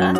Dzień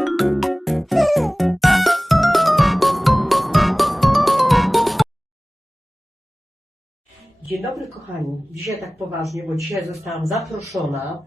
dobry kochani. Dzisiaj tak poważnie, bo dzisiaj zostałam zaproszona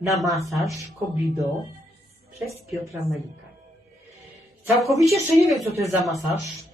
na masaż Kobido przez Piotra Malika. Całkowicie jeszcze nie wiem, co to jest za masaż.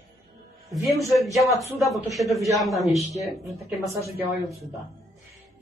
Wiem, że działa cuda, bo to się dowiedziałam na mieście, że takie masaże działają cuda.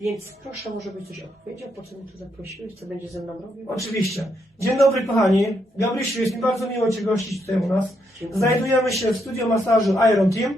Więc proszę, może byś coś opowiedział, po co mnie tu zaprosiłeś, co będzie ze mną robił? Oczywiście. Dzień dobry kochani. Gabrysiu, jest mi bardzo miło Cię gościć tutaj u nas. Dziękuję. Znajdujemy się w studio masażu Iron Team.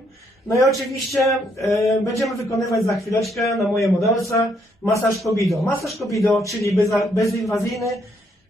No i oczywiście e, będziemy wykonywać za chwileczkę na mojej modelce masaż Kobido. Masaż Kobido, czyli beza, bezinwazyjny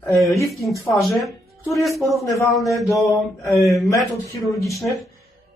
e, lifting twarzy, który jest porównywalny do e, metod chirurgicznych,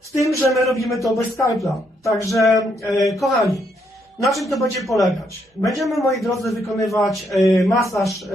z tym, że my robimy to bez skalpla. Także e, kochani, na czym to będzie polegać? Będziemy, moi drodzy, wykonywać e, masaż e,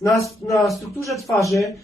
na, na strukturze twarzy,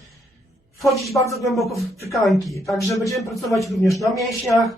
wchodzić bardzo głęboko w tkanki. Także będziemy pracować również na mięśniach.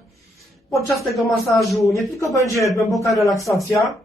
Podczas tego masażu nie tylko będzie głęboka relaksacja,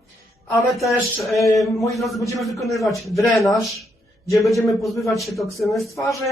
ale też, e, moi drodzy, będziemy wykonywać drenaż, gdzie będziemy pozbywać się toksyny z twarzy.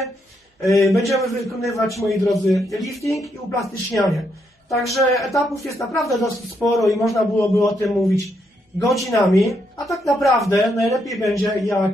Będziemy wykonywać, moi drodzy, lifting i uplastycznianie. Także etapów jest naprawdę dosyć sporo i można byłoby o tym mówić godzinami, a tak naprawdę najlepiej będzie, jak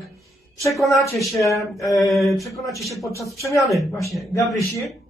przekonacie się, e, przekonacie się podczas przemiany właśnie Gabrysi,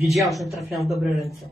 Wiedziałam, że trafiłam w dobre ręce.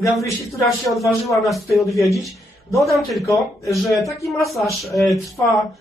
Gabrysi, która się odważyła nas tutaj odwiedzić. Dodam tylko, że taki masaż e, trwa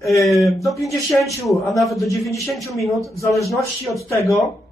e, do 50, a nawet do 90 minut, w zależności od tego,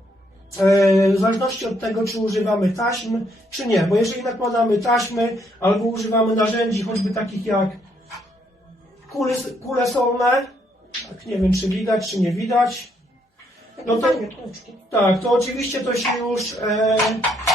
w zależności od tego, czy używamy taśm, czy nie. Bo jeżeli nakładamy taśmy, albo używamy narzędzi, choćby takich jak kule, kule solne, tak nie wiem, czy widać, czy nie widać, no to, tak, to oczywiście to się już e,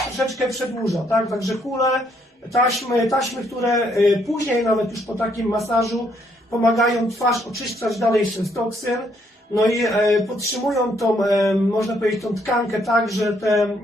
troszeczkę przedłuża, tak? Także kule, taśmy, taśmy, które e, później nawet już po takim masażu pomagają twarz oczyszczać dalej z toksyn, no i e, podtrzymują tą, e, można powiedzieć, tą tkankę tak, że te e,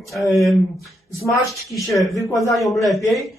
zmarszczki się wykładają lepiej,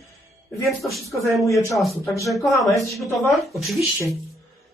więc to wszystko zajmuje czasu. Także kochana, jesteś gotowa? Oczywiście.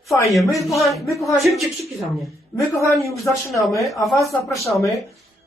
Fajnie, my kochani, my kochani, Szybciej krzyki za mnie. My, kochani, już zaczynamy, a Was zapraszamy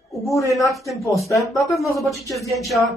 u góry nad tym postem. Na pewno zobaczycie zdjęcia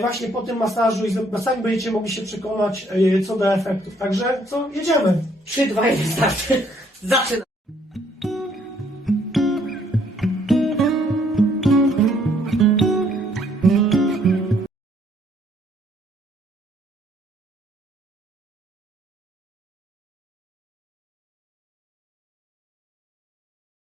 właśnie po tym masażu i sami będziecie mogli się przekonać co do efektów. Także co, jedziemy. 3, 2, 1, start. Zaczynam.